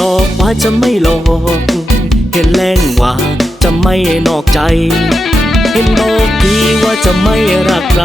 บอกว่าจะไม่หลอกเห็นแรงว่าจะไม่นอกใจ เห็นบอกพี่ว่าจะไม่รักใคร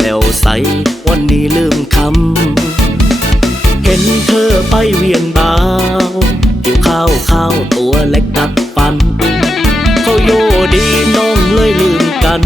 แล้วใสวันนี้ลืมคำ เห็นเธอไปเวียนดาวหิวข้าวข้าวตัวเล็กตัดฟัน เขาโยดีน้องเลยลืมกัน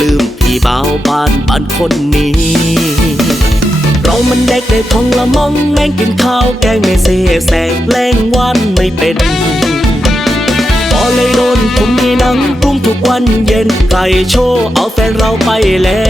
ลืมพี่บ่าวบ้านบ้านคนนี้ เรามันเด็กได้ทองละมองแม่งกินข้าวแกงไม่เสแสกแรงวันไม่เป็นพอเลยโดนผมมีหนังปรุงทุกวันเย็นไก่โชว์เอาแฟนเราไปแล้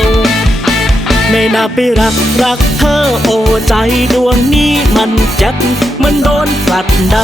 วไม่น่าไปรักรักเธอโอ้ใจดวงนี้มันเจ็บมันโดนกลัดใด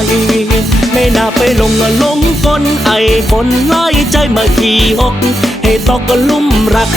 ไม่น่าไปลงหลงกลไอคนไล่ใจมาขี่หกให้ตอกก็ลุ่มรัก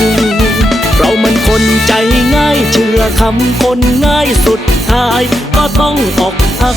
เรามันคนใจง่ายเชื่อคำคนง่ายสุดท้าย ก็ต้องออกพัก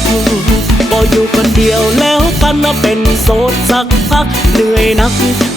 ก็อยู่คนเดียวแล้วกันนะเป็นโสดสักพักเหนื่อยนัก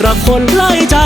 รักคนไล่ใจ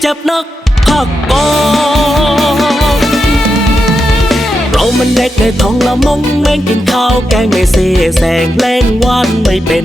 เจ็บนักพักก่อนเรามันเด็กในท้องละมงแม่งกินข้าวแกงไม่เสแสงแรงวานไม่เป็น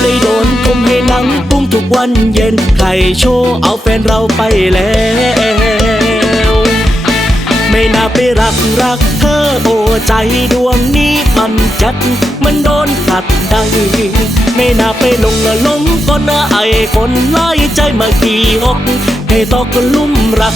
เลยโดนคมให้หนังปรุงทุกวันเย็นใครโชว์เอาแฟนเราไปแล้ว ไม่น่าไปรักรักเธอโอ้ใจดวงนี้มันจ็บมันโดนขัดใดไม่น่าไปลงละลงก็น่าไอคนไล่ใจมากี่หกให้ตอกลุ่มรัก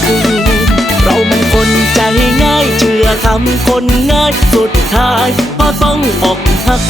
เรามันคนใจง่ายเชื่อคำคนง่ายสุดท้ายพอต้องออกหัก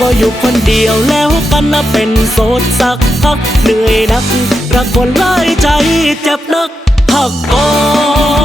ก็อยู่คนเดียวแล้วกันนะเป็นโสดสักพักเหนื่อยนักรักคนไล่ใจเจ็บนักหักก่อ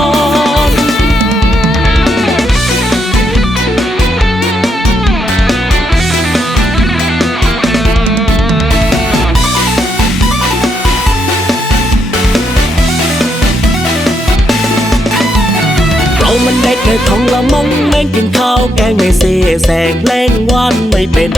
ามันเด็กในท้องละมงแม่งกินข้าวแกงไม่เสแสงแรงวานไม่เป็น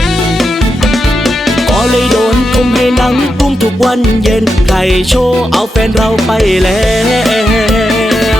ก็เลยโดนคุมให้นังปรุงทุกวันเย็นใครโชว์เอาแฟนเราไปแล้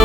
ว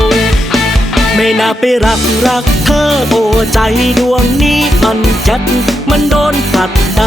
ไม่น่าไปรักรักเธอโอ้ใจดวงนี้มันจ็บมันโดนขัดใด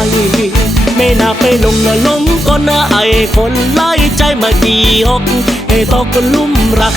ไม่น่าไปลงละลงก็น่าไอคนไล่ใจมากี่หกให้ตอกกลุ่มรัก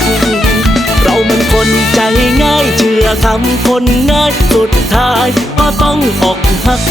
เรามันคนใจง่ายเชื่อคำคนง่ายสุดท้ายก็ต้องออกหัก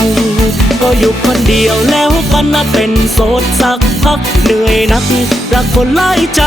ก็อยู่คนเดียวแล้วกันนะเป็นโสดสักพักเหนื่อยนักรักคนไล่ใจ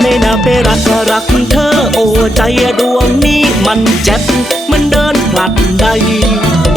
ไม่น่าไปรักก็รักเธอโอ้ใจดวงนี้มันเจ็บมันเดินผลัดใด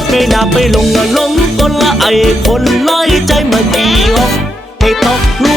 ไม่น่าไปลงลงคนละไอคนไล่ใจมากี่หกให้ตกหลุม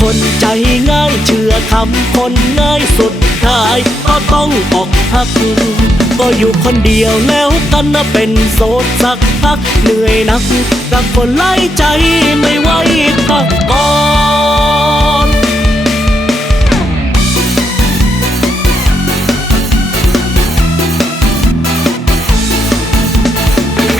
คนใจง่ายเชื่อคำคนง่ายสุดท้ายก็ต้องออกหัก ก็อยู่คนเดียวแล้วกันนะเป็นโสดสักพักเหนื่อยนักรักคนไล่ใจไม่ไหวก็บอก